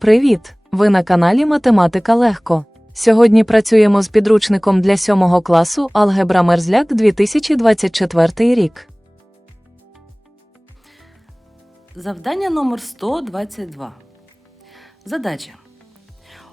Привіт! Ви на каналі Математика Легко. Сьогодні працюємо з підручником для 7 класу Алгебра Мерзляк 2024 рік. Завдання номер 122. Задача.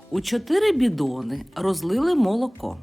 У чотири бідони розлили молоко.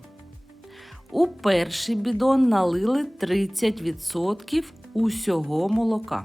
У перший бідон налили 30% усього молока.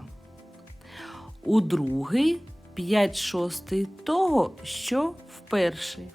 У другий 5 шостий того, що в перший.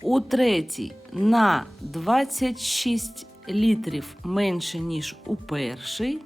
У третій на 26 літрів менше, ніж у перший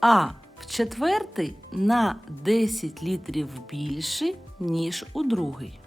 а в четвертий на 10 літрів більше, ніж у другий.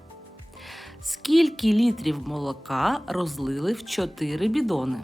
Скільки літрів молока розлили в 4 бідони?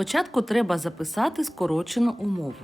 Спочатку треба записати скорочену умову.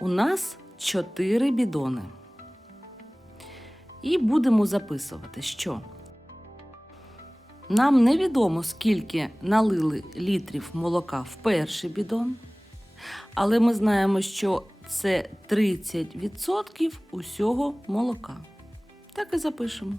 У нас 4 бідони. І будемо записувати, що нам невідомо, скільки налили літрів молока в перший бідон, але ми знаємо, що це 30% усього молока. Так і запишемо.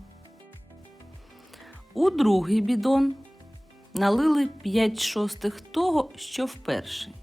У другий бідон налили 5 шостих того, що в перший.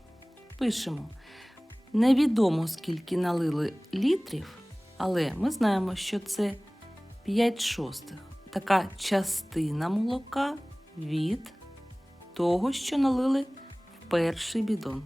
Пишемо. Невідомо, скільки налили літрів, але ми знаємо, що це 5 шостих така частина молока від того, що налили в перший бідон.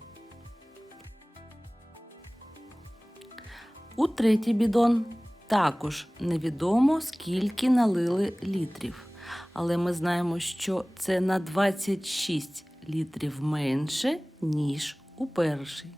У третій бідон також невідомо, скільки налили літрів. Але ми знаємо, що це на 26 літрів менше, ніж у перший.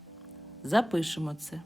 Запишемо це.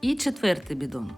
І четвертий бідон.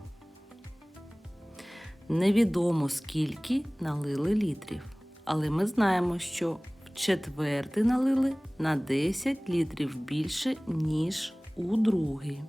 Невідомо скільки налили літрів, але ми знаємо, що в четвертий налили на 10 літрів більше, ніж у другий.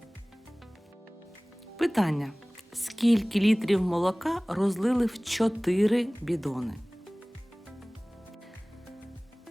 Питання. Скільки літрів молока розлили в 4 бідони?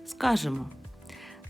Скажемо,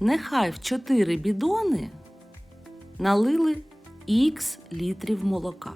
нехай в 4 бідони налили х літрів молока.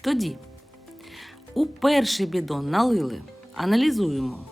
Тоді у перший бідон налили. Аналізуємо.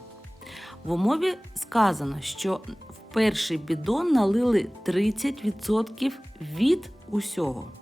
В умові сказано, що в перший бідон налили 30% від усього.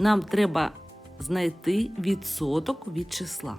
Нам треба знайти відсоток від числа.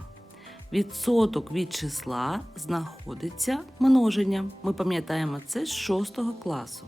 Відсоток від числа знаходиться множенням. Ми пам'ятаємо це з 6 класу.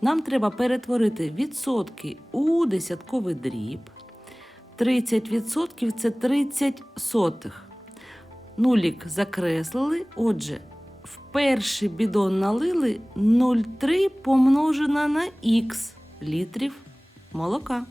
Нам треба перетворити відсотки у десятковий дріб. 30% це 30 сотих. Нулік закреслили. Отже, в перший бідон налили 0,3 помножено на х літрів молока.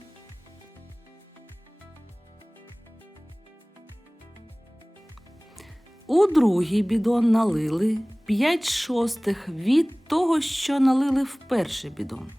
У другий бідон налили 5 шостих від того, що налили в перший бідон.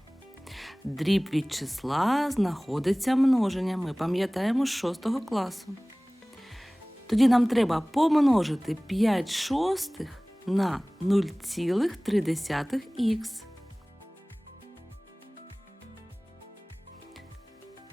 Дріб від числа знаходиться множення. Ми пам'ятаємо з 6 класу. Тоді нам треба помножити 5 шостих на 0,3х.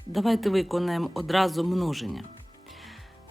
Давайте виконаємо одразу множення.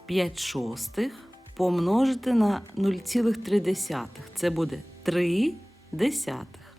5 шостих помножити на 0,3. Це буде 3 десятих.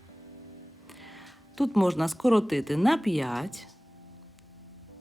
Тут можна скоротити на 5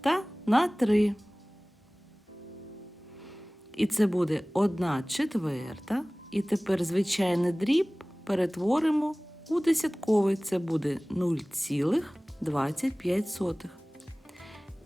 та на 3. І це буде 1 четверта. І тепер звичайний дріб перетворимо у десятковий. Це буде 0,25.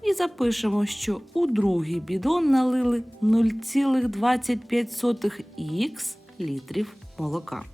І запишемо, що у другий бідон налили 0,25х літрів молока.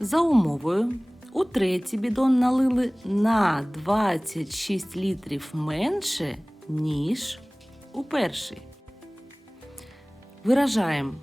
За умовою, у третій бідон налили на 26 літрів менше, ніж у перший. Виражаємо,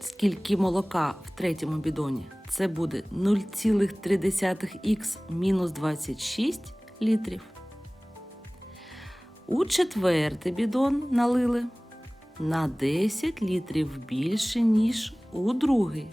скільки молока в третьому бідоні. Це буде 0,3х мінус 26 літрів. У четвертий бідон налили на 10 літрів більше, ніж у другий.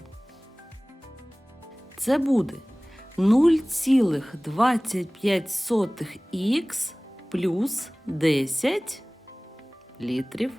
Це буде 0,25х плюс 10 літрів.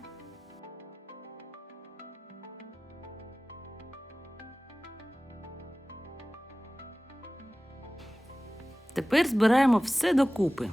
Тепер збираємо все докупи.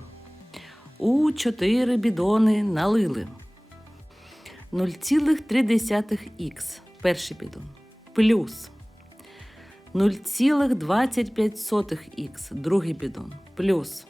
У 4 бідони налили. 0,3х перший бідон. Плюс 0,25х другий бідон. Плюс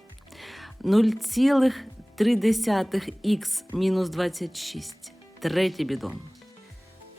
0,3х мінус 26 третій бідон.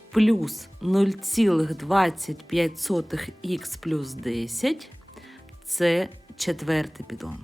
Плюс 0,25х плюс 10 це четвертий бідон.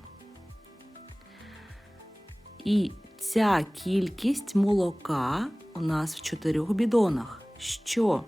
І ця кількість молока у нас в чотирьох бідонах, що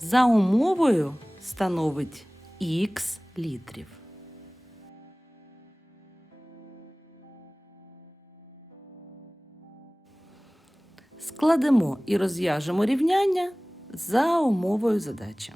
за умовою становить х літрів. Складемо і розв'яжемо рівняння за умовою задачі.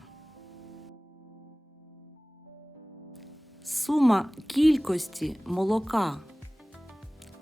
Сума кількості молока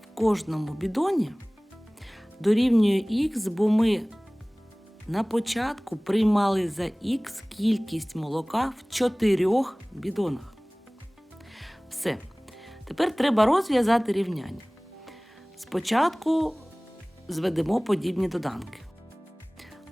в кожному бідоні дорівнює х, бо ми на початку приймали за х кількість молока в чотирьох бідонах. Все. Тепер треба розв'язати рівняння. Спочатку зведемо подібні доданки.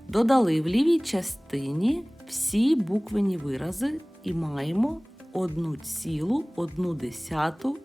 Додали в лівій частині всі буквені вирази і маємо 1,1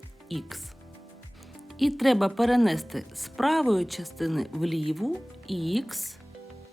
х. І треба перенести з правої частини в ліву х,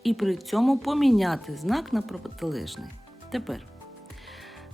і при цьому поміняти знак на протилежний. Тепер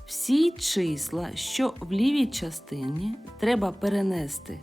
всі числа, що в лівій частині, треба перенести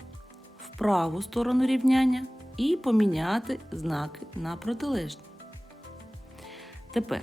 в праву сторону рівняння і поміняти знаки на протилежні. Тепер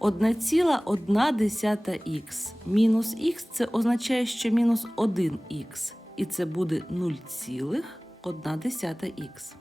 1,1х мінус х це означає, що мінус 1х, і це буде 0,1х.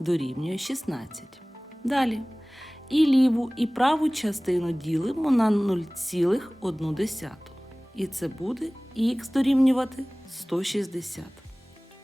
Дорівнює 16. Далі. І ліву, і праву частину ділимо на 0,1. І це буде х дорівнювати 160.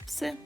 Все.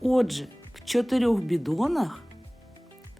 Отже, в чотирьох бідонах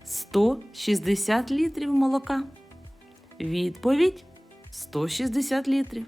160 літрів молока. Відповідь 160 літрів.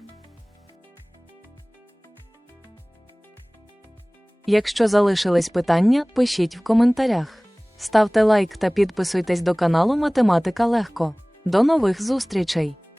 Якщо залишились питання, пишіть в коментарях. Ставте лайк та підписуйтесь до каналу Математика Легко. До нових зустрічей!